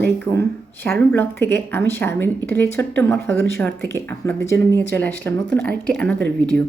আলাইকুম। শারমিন ব্লগ থেকে আমি শারমিন, ইটালির ছোট্ট মরফাগন শহর থেকে আপনাদের জন্য নিয়ে চলে আসলাম নতুন আরেকটি আনাদার ভিডিও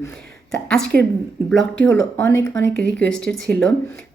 তা আজকের ব্লগটি হলো অনেক অনেক রিকোয়েস্টেড ছিল।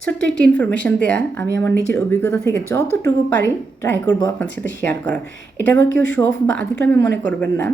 ছোট্ট একটি ইনফরমেশন দেয়া, আমি আমার নিজের অভিজ্ঞতা থেকে যতটুকু পারি ট্রাই করব আপনাদের সাথে শেয়ার করার। এটা আবার কেউ শোফ বা আধিক্লামে মনে করবেন না।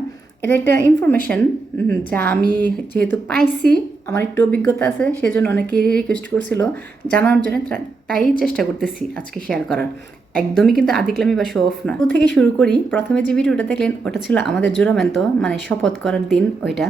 এটা একটা ইনফরমেশন যা আমি যেহেতু পাইছি, আমার একটু অভিজ্ঞতা আছে, সেজন্য অনেকেই রিকোয়েস্ট করছিল জানার জন্য, তাই চেষ্টা করতেছি আজকে শেয়ার করার। একদমই কিন্তু আদিক্লামি বা শো অফ না। তো থেকে শুরু করি, প্রথমে যে ভিডিওটা দেখলেন, ওটা ছিল আমাদের জোরামেন্ত মানে শপথ করার দিন ওইটা।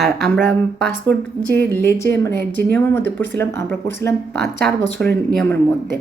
আর আমরা পাসপোর্ট যে লেজে মানে যে নিয়মের মধ্যে পড়ছিলাম, আমরা পড়ছিলাম পাঁচ, চার বছরের নিয়মের মধ্যে।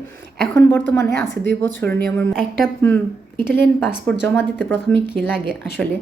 এখন বর্তমানে আছে দুই বছরের নিয়মের একটা ইটালিয়ান পাসপোর্ট জমা দিতে প্রথমে কি লাগে আসলে?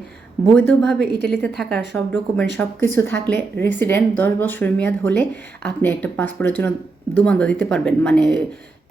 বৈধভাবে ইটালিতে থাকার সব ডকুমেন্ট, সব কিছু থাকলে রেসিডেন্ট দশ বছরের মেয়াদ হলে আপনি একটা পাসপোর্টের জন্য দুমান্দা দিতে পারবেন মানে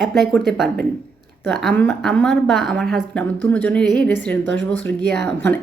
অ্যাপ্লাই করতে পারবেন। তো আম- আমার বা আমার হাজব্যান্ড আমার দুজনেরই রেসিডেন্ট দশ বছর গিয়া মানে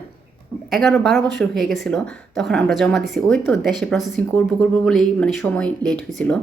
এগারো বারো বছর হয়ে গেছিল, তখন আমরা জমা দিছি। ওই তো দেশে প্রসেসিং করব করব বলেই মানে সময় লেট হয়েছিল।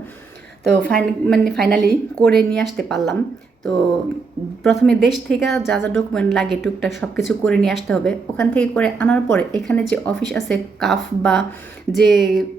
তো ফাইন মানে ফাইনালি করে নিয়ে আসতে পারলাম। তো প্রথমে দেশ থেকে যা যা ডকুমেন্ট লাগে, টুকটাক সব কিছু করে নিয়ে আসতে হবে। ওখান থেকে করে আনার পরে এখানে যে অফিস আছে, কাফ বা যে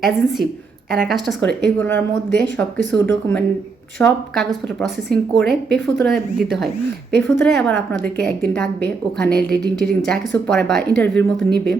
এজেন্সি এরা কাজ টাজ করে। এগুলোর মধ্যে সব কিছু ডকুমেন্ট সব কাগজপত্র প্রসেসিং করে পেফুতরে দিতে হয়। পেফুতরে আবার আপনাদেরকে একদিন ডাকবে, ওখানে রিডিং টিডিং যা কিছু পরে বা ইন্টারভিউর মতো নিবে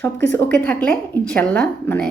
সব কিছু ওকে থাকলে ইনশাল্লাহ মানে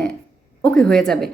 ওকে হয়ে যাবে।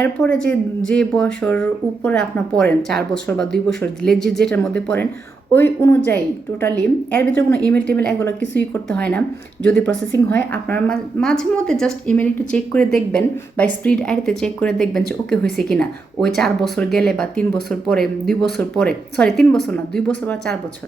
এরপরে যে যে বছর উপরে আপনার পড়েন, চার বছর বা দুই বছর, লেজি যেটার মধ্যে পড়েন ওই অনুযায়ী টোটালি এর ভিতরে কোনো ইমেল টেমেল এগুলো কিছুই করতে হয় না। যদি প্রসেসিং হয়, আপনার মাঝে মধ্যে জাস্ট ইমেল একটু চেক করে দেখবেন বা স্প্রিড আইডিতে চেক করে দেখবেন যে ওকে হয়েছে কি না ওই চার বছর গেলে বা তিন বছর পরে, দুই বছর পরে সরি তিন বছর না, দুই বছর বা চার বছর।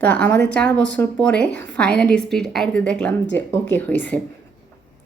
তো আমাদের চার বছর পরে ফাইনালি স্প্রিড আইডিতে দেখলাম যে ওকে হয়েছে।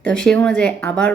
তো সেই অনুযায়ী আবার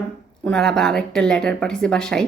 ওনারা আবার আরেকটা লেটার পাঠিয়েছে বাসায়।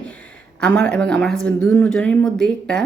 আমার এবং আমার হাজব্যান্ড দুজনের মধ্যে একটা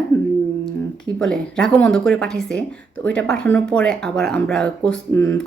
কি বলে রাগমন্দ করে পাঠিয়েছে তো ওইটা পাঠানোর পরে আবার আমরা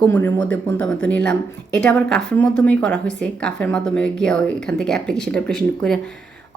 কমুনির মধ্যে পন্তামন্ত নিলাম। এটা আবার কাফের মাধ্যমেই করা হয়েছে। কাফের মাধ্যমে গিয়ে এখান থেকে অ্যাপ্লিকেশন ট্যাপ্লিকেশন করে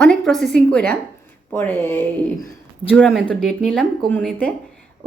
অনেক প্রসেসিং কইরা পরে জুরামেন্টো ডেট নিলাম কমুনিতে।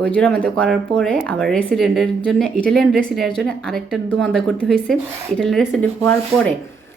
ওই জোড়ামেতো করার পরে আবার রেসিডেন্টের জন্য ইটালিয়ান রেসিডেন্টের জন্য আরেকটা দুমান্দা করতে হয়েছে। ইটালিয়ান রেসিডেন্ট হওয়ার পরে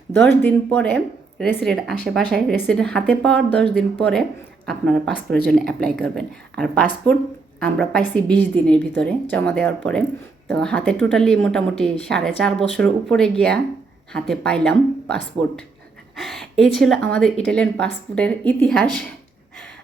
দশ দিন পরে রেসিডেন্ট আসে বাসায় রেসিডেন্ট হাতে পাওয়ার দশ দিন পরে আপনারা পাসপোর্টের জন্য অ্যাপ্লাই করবেন। আর পাসপোর্ট আমরা পাইছি বিশ দিনের ভিতরে জমা দেওয়ার পরে। তো হাতে টোটালি মোটামুটি সাড়ে চার বছরের উপরে গিয়া হাতে পাইলাম পাসপোর্ট। এই ছিল আমাদের ইটালিয়ান পাসপোর্টের ইতিহাস।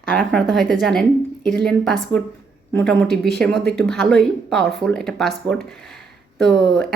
আর আপনারা তো হয়তো জানেন, ইটালিয়ান পাসপোর্ট মোটামুটি বিশ্বের মধ্যে একটু ভালোই পাওয়ারফুল একটা পাসপোর্ট। তো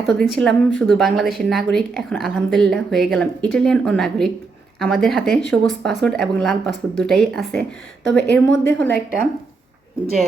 এতদিন ছিলাম শুধু বাংলাদেশের নাগরিক, এখন আলহামদুলিল্লাহ হয়ে গেলাম ইটালিয়ান ও নাগরিক। আমাদের হাতে সবুজ পাসপোর্ট এবং লাল পাসপোর্ট দুটাই আছে। তবে এর মধ্যে হলো একটা যে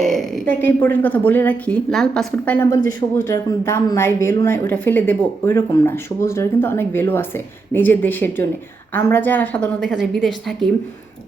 একটা ইম্পর্টেন্ট কথা বলে রাখি, লাল পাসপোর্ট পাইলাম বলে যে সবুজটার কোনো দাম নাই ভ্যালু নাই ওটা ফেলে দেবো ওই রকম না সবুজটার কিন্তু অনেক ভ্যালু আছে নিজের দেশের জন্য। আমরা যারা সাধারণত দেখা যায় বিদেশ থাকি,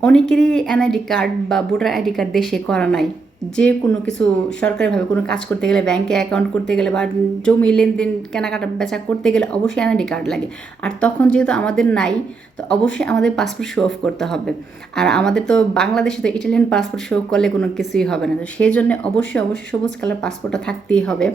অনেকেরই এনআইডি কার্ড বা ভোটার আইডি কার্ড দেশে করা নাই। যে কোনো কিছু সরকারিভাবে কোনো কাজ করতে গেলে ব্যাংকে অ্যাকাউন্ট করতে গেলে বা জমি লেনদেন, কেনাকাটা, বেচা করতে গেলে অবশ্যই এনআইডি কার্ড লাগে। আর তখন যেহেতু আমাদের নাই, তো অবশ্যই আমাদের পাসপোর্ট শো অফ করতে হবে। আর আমাদের তো বাংলাদেশে তো ইটালিয়ান পাসপোর্ট শো করলে কোনো কিছুই হবে না। তো সেই জন্য অবশ্যই অবশ্যই সবুজ কালার পাসপোর্টটা থাকতেই হবে।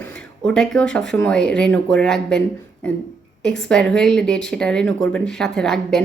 ওটাকেও সবসময় রেনু করে রাখবেন। এক্সপায়ার হয়ে গেলে ডেট সেটা রেনু করবেন, সাথে রাখবেন।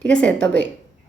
ঠিক আছে? তবে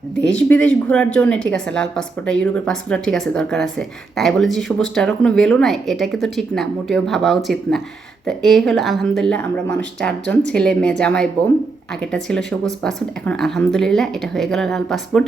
দেশ বিদেশ ঘোরার জন্য ঠিক আছে, লাল পাসপোর্টটা, ইউরোপের পাসপোর্টটা ঠিক আছে, দরকার আছে। তাই বলে যে সবুজটারও কোনো ভ্যালু নাই, এটাকে তো ঠিক না, মোটেও ভাবা উচিত না। তো এই হলো আলহামদুলিল্লাহ, আমরা মানুষ চারজন, ছেলে, মেয়ে, জামাই বোম আগেটা ছিল সবুজ পাসপোর্ট, এখন আলহামদুলিল্লাহ এটা হয়ে গেল লাল পাসপোর্ট,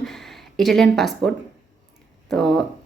ইটালিয়ান পাসপোর্ট। তো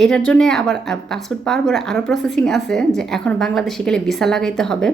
এটার জন্যে আবার পাসপোর্ট পাওয়ার পরে আরও প্রসেসিং আছে যে এখন বাংলাদেশে গেলে ভিসা লাগাইতে হবে।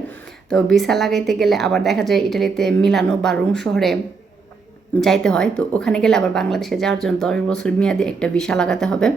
তো ভিসা লাগাইতে গেলে আবার দেখা যায় ইটালিতে মিলানো বা রুম শহরে যাইতে হয়, তো ওখানে গেলে আবার বাংলাদেশে যাওয়ার জন্য দশ বছর মেয়াদে একটা ভিসা লাগাতে হবে।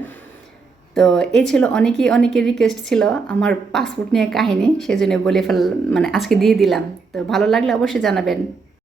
তো এই ছিল অনেকেই, অনেকের রিকোয়েস্ট ছিল আমার পাসপোর্ট নিয়ে কাহিনি, সেজন্য বলে ফেল মানে আজকে দিয়ে দিলাম। তো ভালো লাগলে অবশ্যই জানাবেন।